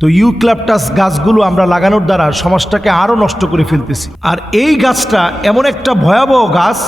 তো ইউক্লাপটাস গাছগুলো আমরা লাগানোর দ্বারা সমাজটাকে আরও নষ্ট করে ফেলতেছি। আর এই গাছটা এমন একটা ভয়াবহ গাছ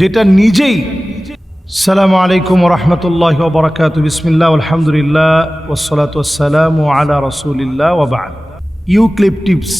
যেটা নিজেই সালামু আলাইকুম রহমতুল্লাহ বরাকাত বিসমিল্লাহ, আলহামদুলিল্লাহ ওসলাত সালাম আলা রসুলিল্লাহ ওবাদ ইউক্লিপটিপস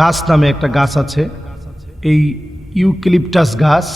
গাছ নামে একটা গাছ আছে। এই ইউক্লিপটাস গাছ,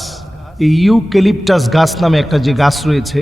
এই ইউক্যালিপটাস গাছ নামে একটা যে গাছ রয়েছে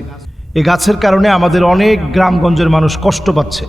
এই গাছের কারণে আমাদের অনেক গ্রামগঞ্জের মানুষ কষ্ট পাচ্ছে।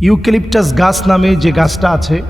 ইউক্যালিপটাস গাছ নামে যে গাছটা আছে,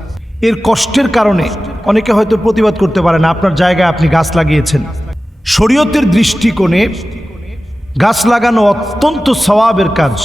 এর কষ্টের কারণে অনেকে হয়তো প্রতিবাদ করতে পারে না, আপনার জায়গায় আপনি গাছ লাগিয়েছেন। শরীয়তের দৃষ্টিকোণে গাছ লাগানো অত্যন্ত সওয়াবের কাজ।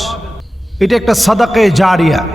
এটা একটা সাদাকায়ে জারিয়া।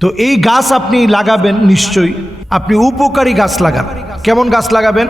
তো এই গাছ আপনি লাগাবেন নিশ্চয়ই, আপনি উপকারী গাছ লাগান। কেমন গাছ লাগাবেন?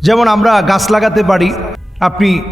যেমন আমরা গাছ লাগাতে পারি, আপনি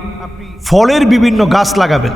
ফলের বিভিন্ন গাছ লাগাবেন।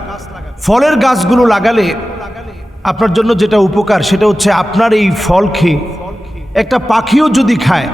ফলের গাছগুলো লাগালে আপনার জন্য যেটা উপকার, সেটা হচ্ছে আপনার এই ফল খেয়ে একটা পাখিও যদি খায়,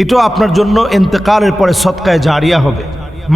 এটাও আপনার জন্য এন্তেকালের পরে সৎকায় জারিয়া হবে।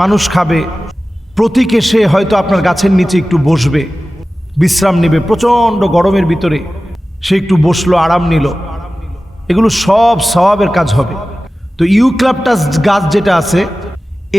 মানুষ খাবে, প্রতীক এসে হয়তো আপনার গাছের নিচে একটু বসবে, বিশ্রাম নেবে, প্রচণ্ড গরমের ভিতরে সে একটু বসল, আরাম নিল। এগুলো সব স্বভাবের কাজ হবে। তো ইউক্লাপটাস গাছ যেটা আছে,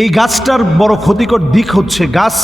এই গাছটার বড় ক্ষতিকর দিক হচ্ছে গাছ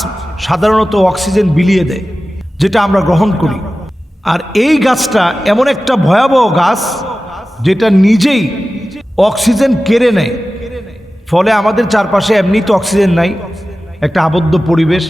সাধারণত অক্সিজেন বিলিয়ে দেয়, যেটা আমরা গ্রহণ করি। আর এই গাছটা এমন একটা ভয়াবহ গাছ যেটা নিজেই অক্সিজেন কেড়ে নেয়। ফলে আমাদের চারপাশে এমনি তো অক্সিজেন নাই। একটা আবদ্ধ পরিবেশ,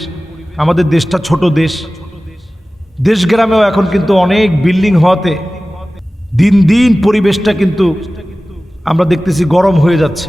আমাদের দেশটা ছোট দেশ। দেশ গ্রামেও এখন কিন্তু অনেক বিল্ডিং হওয়াতে দিন দিন পরিবেশটা কিন্তু আমরা দেখতেছি গরম হয়ে যাচ্ছে।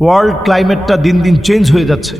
ওয়ার্ল্ড ক্লাইমেটটা দিন দিন চেঞ্জ হয়ে যাচ্ছে।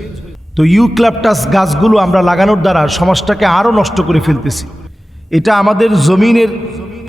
তো ইউক্লাপটাস গাছগুলো আমরা লাগানোর দ্বারা সমাজটাকে আরও নষ্ট করে ফেলতেছি। এটা আমাদের জমিনের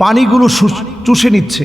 পানিগুলো চুষে নিচ্ছে।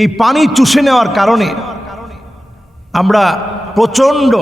এই পানি চুষে নেওয়ার কারণে আমরা প্রচণ্ড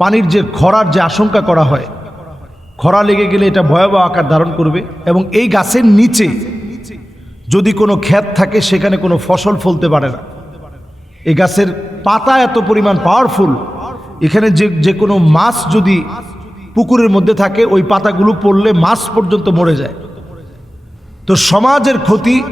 পানির যে খরার যে আশঙ্কা করা হয়, খরা লেগে গেলে এটা ভয়াবহ আকার ধারণ করবে এবং এই গাছের নিচে যদি কোনো ক্ষেত থাকে, সেখানে কোনো ফসল ফলতে পারে না। এই গাছের পাতা এত পরিমাণ পাওয়ারফুল এখানে যে যে কোনো মাছ যদি পুকুরের মধ্যে থাকে, ওই পাতাগুলো পড়লে মাছ পর্যন্ত মরে যায়। তো সমাজের ক্ষতি,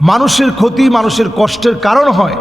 মানুষের ক্ষতি, মানুষের কষ্টের কারণ হয়।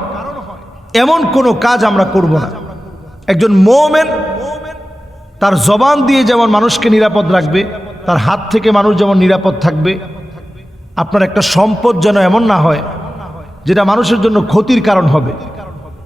এমন কোনো কাজ আমরা করব না। একজন মোমেন, তার জবান দিয়ে যেমন মানুষকে নিরাপদ রাখবে, তার হাত থেকে মানুষ যেমন নিরাপদ থাকবে, আপনার একটা সম্পদ যেন এমন না হয়, যেটা মানুষের জন্য ক্ষতির কারণ হবে।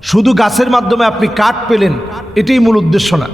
শুধু গাছের মাধ্যমে আপনি কাঠ পেলেন, এটাই মূল উদ্দেশ্য না।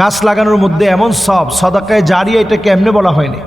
গাছ লাগানোর মধ্যে এমন সব, সদাকায় জারিয়া এটাকে এমনি বলা হয়নি?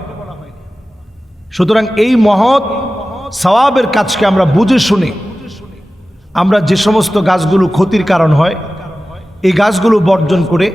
সুতরাং এই মহৎ সওয়াবের কাজকে আমরা বুঝে শুনে, আমরা যে সমস্ত গাছগুলো ক্ষতির কারণ হয়, এই গাছগুলো বর্জন করে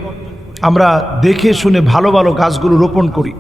আমরা দেখে শুনে ভালো ভালো গাছগুলো রোপণ করি।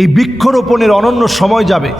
এই বৃক্ষরোপণের অনন্য সময় যাবে।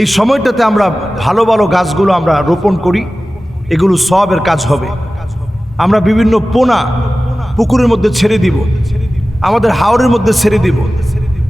এই সময়টাতে আমরা ভালো ভালো গাছগুলো আমরা রোপণ করি, এগুলো সবের কাজ হবে। আমরা বিভিন্ন পোনা পুকুরের মধ্যে ছেড়ে দিব। আমাদের হাওরের মধ্যে ছেড়ে দিব।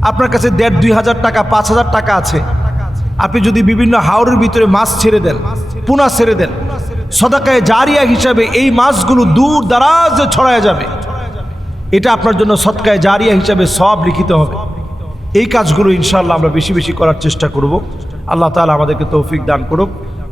আপনার কাছে দেড় দুই হাজার টাকা, পাঁচ হাজার টাকা আছে। আপনি যদি বিভিন্ন হাওরের ভিতরে মাছ ছেড়ে দেন, পুনা ছেড়ে দেন, সদাকায় জারিয়া হিসাবে এই মাছগুলো দূর দারাজে ছড়ায় যাবে। এটা আপনার জন্য সৎকায় জারিয়া হিসাবে সব লিখিত হবে। এই কাজগুলো ইনশাআল্লাহ আমরা বেশি বেশি করার চেষ্টা করব। আল্লাহ তাআলা আমাদেরকে তৌফিক দান করুক।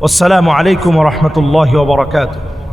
আসসালামু আলাইকুম রহমতুল্লাহ বরকাত